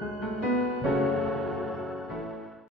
Música